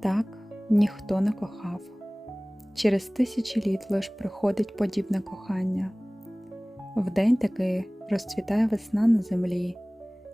Так ніхто не кохав. Через тисячі літ лиш приходить подібне кохання. Вдень таки розцвітає весна на землі,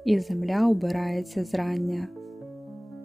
і земля убирається зрання.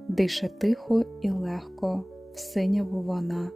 Дише тихо і легко, в синяву вона,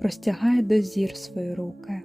простягає до зір свої руки.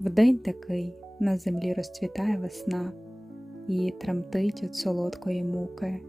Вдень такий на землі розцвітає весна, і тремтить від солодкої муки.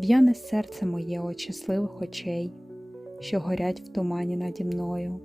В'яне серце моє от щасливих очей, що горять в тумані наді мною.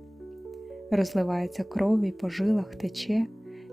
Розливається кров і по жилах тече,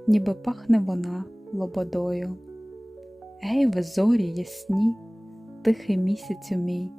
ніби пахне вона лободою. Гей, ви зорі ясні, тихий місяцю мій,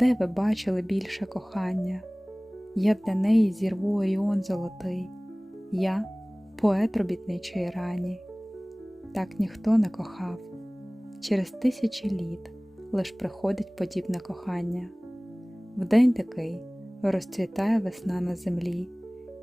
де ви бачили більше кохання? Я для неї зірву оріон золотий, я поет робітничої рані. Так ніхто не кохав, через тисячі літ лиш приходить подібне кохання. Вдень такий розцвітає весна на землі,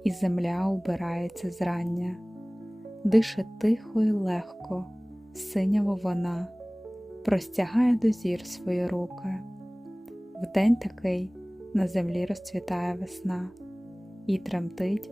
і земля убирається зрання, дише тихо і легко, синяво вона, простягає до зір свої руки. Вдень такий на землі розцвітає весна і тремтить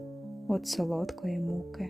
від солодкої муки.